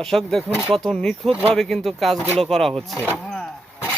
দর্শক দেখুন কত নিখুঁত ভাবে কিন্তু কাজগুলো করা হচ্ছে।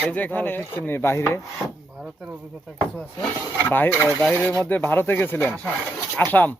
এই যে এখানে বাহিরে। ভারতের অভিজ্ঞতা কিছু আছে? বাহিরের মধ্যে ভারতে গেছিলেন? আসাম।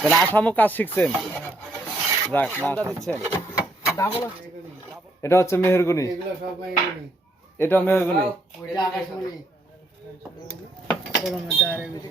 তাহলে আসামও কাজ শিখছেন? যাক নামটা দিচ্ছেন। এটা হচ্ছে মেহেরগুনি। এগুলো সব মেয়েগুলি এটা মেহেরগুনি।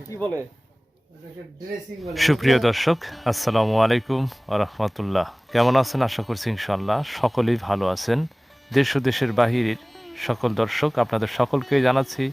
কি বলে? সুপ্রিয় দর্শক, আসসালামু আলাইকুম রহমতুল্লাহ। কেমন আছেন? আশা করছি ইনশাল্লাহ সকলেই ভালো আছেন। দেশ ও দেশের বাহিরের সকল দর্শক, আপনাদের সকলকে জানাচ্ছি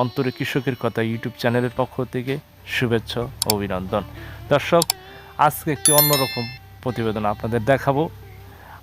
অন্তরে কৃষকের কথা ইউটিউব চ্যানেলের পক্ষ থেকে শুভেচ্ছা অভিনন্দন। দর্শক, আজকে একটি অন্যরকম প্রতিবেদন আপনাদের দেখাবো।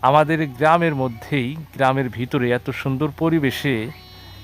আমাদের গ্রামের মধ্যেই, গ্রামের ভিতরে এত সুন্দর পরিবেশে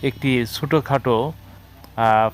একটি ছোটোখাটো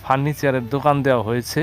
ফার্নিচারের দোকান দেওয়া হয়েছে।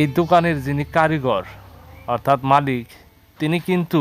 এই দোকানের যিনি কারিগর, অর্থাৎ মালিক, তিনি কিন্তু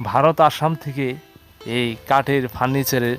ভারত আসাম থেকে এই কাঠের ফার্নিচারের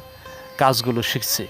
কাজগুলো শিখছে।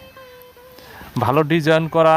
ভালো ডিজাইন করা,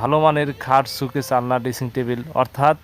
ভালো মানের খাট, সুকেস, আলনা, ড্রেসিং টেবিল, অর্থাৎ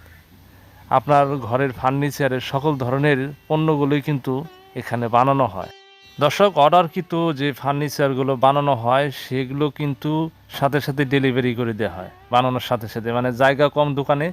আপনার ঘরের ফার্নিচারের সকল ধরনের পণ্যগুলোই কিন্তু এখানে বানানো হয়। দর্শক অর্ডারকৃত যে ফার্নিচারগুলো বানানো হয়, সেগুলো কিন্তু সাথে সাথে ডেলিভারি করে দেওয়া হয়, বানানোর সাথে সাথে। মানে জায়গা কম দোকানে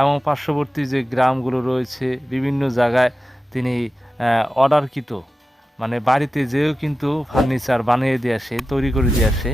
এবং পার্শ্ববর্তী যে গ্রামগুলো রয়েছে, বিভিন্ন জায়গায় তিনি অর্ডারকৃত মানে বাড়িতে যেও কিন্তু ফার্নিচার বানিয়ে দিয়ে আসে, তৈরি করে দিয়ে আসে।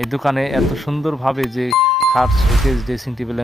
এই দোকানে এত সুন্দরভাবে যে খাট, শোকেস, ড্রেসিং টেবিল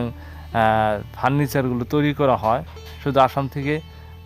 ফার্নিচারগুলো তৈরি করা হয়, শুধু আসাম থেকে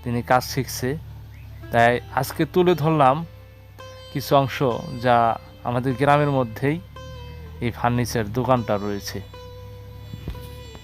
তিনি কাজ শিখছে। তাই আজকে তুলে ধরলাম কিছু অংশ যা আমাদের গ্রামের মধ্যেই এই ফার্নিচার দোকানটা রয়েছে।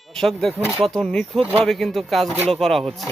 দর্শক দেখুন কত নিখুঁত ভাবে কিন্তু কাজগুলো করা হচ্ছে।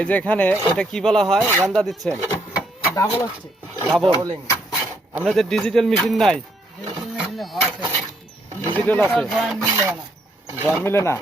এই যে এখানে এটা কি বলা হয়? গান্দা দিচ্ছেন? ডাবল আছে ডাবল আপনাদের ডিজিটাল মেশিন নাই ড্রেসিং মেশিনে হয় আছে? ডিজিটাল আছে জয়েন মিলে না?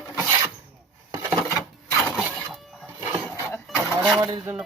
জন্য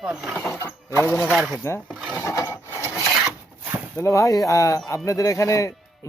এর জন্য পারফেক্ট না তাহলে ভাই আপনাদের এখানে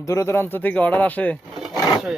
দূর দূরান্ত থেকে অর্ডার আসে? অবশ্যই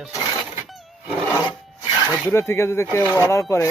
দূরে থেকে যদি কেউ অর্ডার করে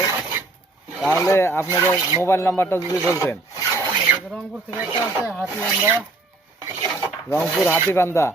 তাহলে আপনাদের মোবাইল নাম্বারটা যদি বলতেন। রংপুর থেকে একটা আছে হাতিয়ান্দা রংপুর হাতিবান্ধা।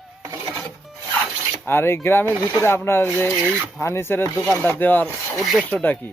আর এই গ্রামের ভিতরে আপনার যে এই ফার্নিচারের দোকানটা দেওয়ার উদ্দেশ্যটা কি?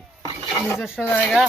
নিজস্ব জায়গা।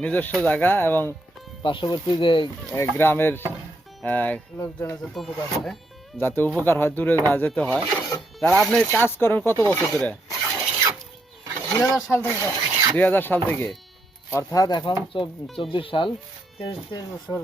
নিজস্ব জায়গা এবং পার্শ্ববর্তী যে গ্রামের লোকজনের যত উপকার করে যাতে উপকার হয় দূরে না যেতে হয়। তারা আপনি কাজ করেন কত বছর ধরে? দুই হাজার সাল থেকে দুই হাজার সাল থেকে। অর্থাৎ এখন চব- চব্বিশ সাল। বছর।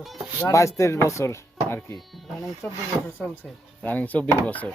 বাইশ তেইশ বছর আর কি। রানিং চব্বিশ বছর চলছে। রানিং চব্বিশ বছর।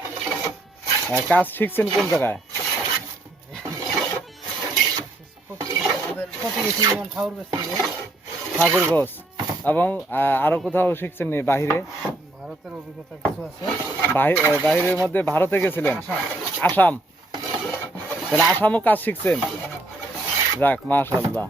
কাজ শিখছেন কোন জায়গায়? ঠাকুর ঠাকুরগঞ্জ। এবং আরও কোথাও শিখছেন নি বাহিরে? ভারতের অভিজ্ঞতা কিছু আছে? বাহিরের মধ্যে ভারতে গেছিলেন? আসাম। আসাম। তাহলে আসামও কাজ শিখছেন? যাক মাশাল্লাহ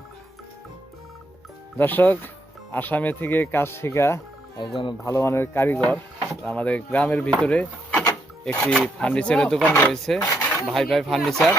দর্শক আসামে থেকে কাজ শেখা একজন ভালো মানের কারিগর। আমাদের গ্রামের ভিতরে একটি ফার্নিচারের দোকান রয়েছে ভাই ভাই ফার্নিচার।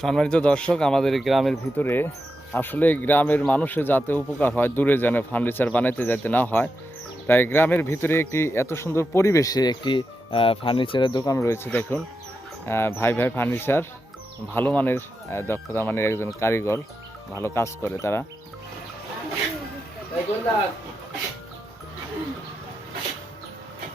সম্মানিত দর্শক, আমাদের গ্রামের ভিতরে আসলে গ্রামের মানুষের যাতে উপকার হয়, দূরে যেন ফার্নিচার বানাইতে যাতে না হয়, তাই গ্রামের ভিতরে একটি এত সুন্দর পরিবেশে একটি ফার্নিচারের দোকান রয়েছে দেখুন। ভাই ভাই ফার্নিচার ভালো মানের দক্ষতা মানের একজন কারিগর, ভালো কাজ করে তারা।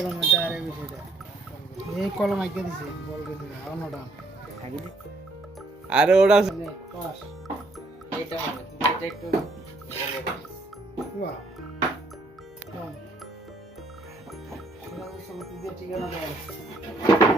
কলম এটা আর এগুলি এটা এই কলম দিছে বল অন্যটা। আরে ওরা মানে পাস। এটা হবে এটা একটু উয়া কম শোনা যাচ্ছে ওদিকে দিয়ে ঠিকানা দেওয়া আছে।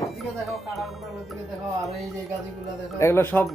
ওদিকে দেখাও কাটার কুটার ওদিকে দেখাও আর এই যে গাছগুলা দেখাও এগুলো সব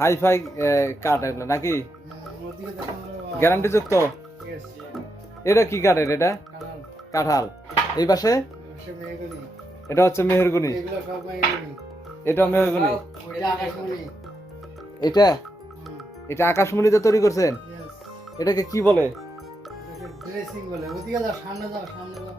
হাই ফাই কাঠ এগুলো নাকি? হুম, গ্যারান্টি যুক্ত এটা কি কাঠের এটা? কাঁঠাল। এই পাশে। এটা হচ্ছে মেহেরগুনি। এটা মেহেরগুনি। এটা এটা? আকাশমণিতে তৈরি করছেন? এটাকে কি বলে? ড্রেসিং বলে। ওদিকে যাও সামনে যাও সামনে যাও।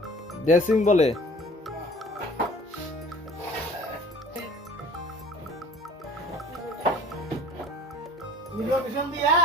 ড্রেসিং বলে? লোকেশন দিয়া।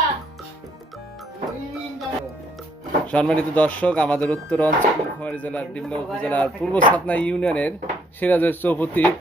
সম্মানিত দর্শক, আমাদের উত্তর অঞ্চল নীলফামারী জেলার ডিমলা উপজেলার পূর্ব সাতনা ইউনিয়নের সিরাজের চৌপতির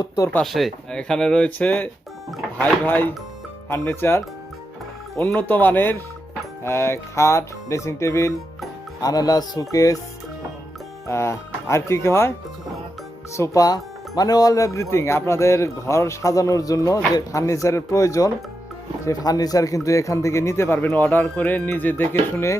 উত্তর পাশে। এখানে রয়েছে ভাই ভাই ফার্নিচার, উন্নত মানের খাট, ড্রেসিং টেবিল, আনালা, সুকেস আর কি কি হয়? সোফা মানে অল এভরিথিং আপনাদের ঘর সাজানোর জন্য যে ফার্নিচারের প্রয়োজন সেই ফার্নিচার কিন্তু এখান থেকে নিতে পারবেন। অর্ডার করে নিজে দেখে শুনে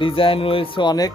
ডিজাইন রয়েছে অনেক।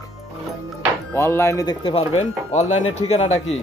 অনলাইনে দেখতে পারবেন। অনলাইনের ঠিকানাটা কি?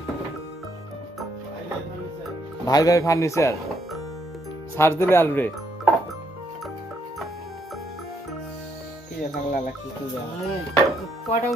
ভাই ভাই ফার্নিচার সার্চ দিলে আসবে। কয়টা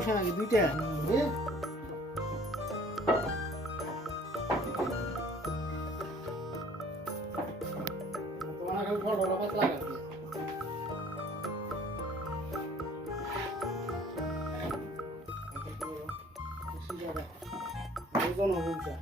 ওজন হবে? নিচে।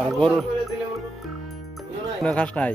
আর গরু খাস নাই।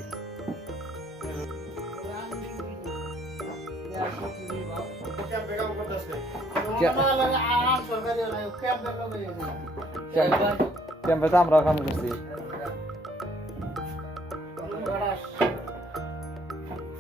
ক্যাম্পে তো আমরা কাম করছি।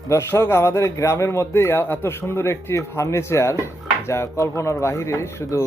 দর্শক আমাদের গ্রামের মধ্যে এ- এত সুন্দর একটি ফার্নিচার যা কল্পনার বাহিরে শুধু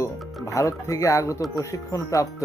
ভারত থেকে আগত প্রশিক্ষণ প্রাপ্ত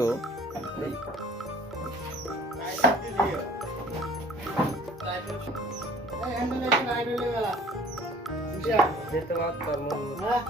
যেতে পারতাম হ্যাঁ?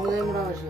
ওদের মোটামুটি।